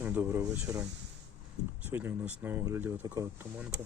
Всім доброго вечора. Сьогодні у нас на огляді отака от туманка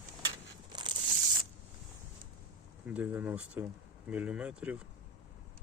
90 мм,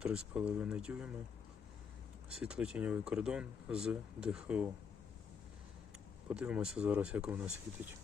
3,5 дюйми, світлотіньовий кордон з ДХО. Подивимося зараз, як вона світить.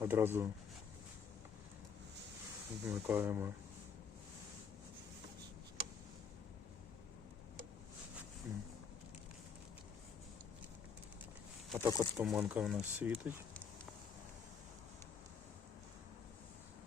Одразу вмикаємо. А так от туманка у нас світить.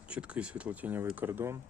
Чіткий світлотіньовий кордон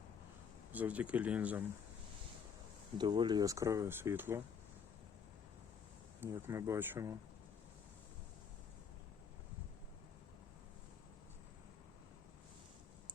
завдяки лінзам. Доволі яскраве світло, як ми бачимо.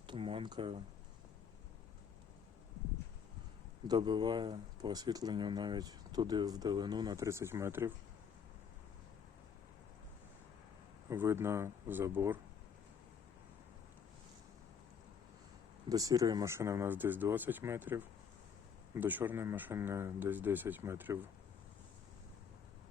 Туманка добиває по освітленню навіть туди вдалину на 30 метрів. Видно забор. До сірої машини у нас десь 20 метрів, до чорної машини десь 10 метрів.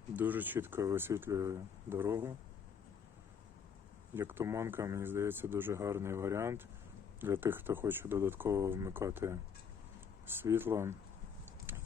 Дуже чітко висвітлює дорогу. Як туманка, мені здається, дуже гарний варіант для тих, хто хоче додатково вмикати світло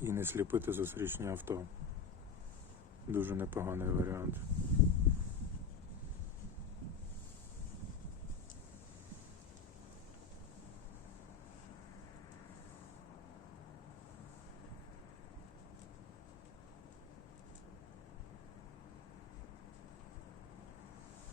і не сліпити зустрічні авто. Дуже непоганий варіант.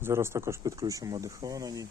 Зараз також підключимо ДХО на ній.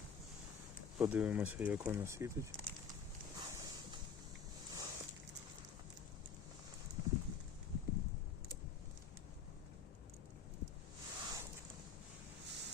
Подивимося, як вона світить.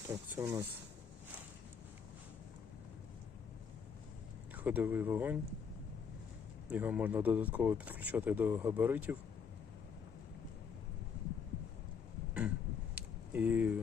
Так, це у нас ходовий вогонь. Його можна додатково підключати до габаритів. І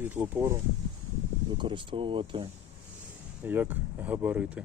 світлопору використовувати як габарити.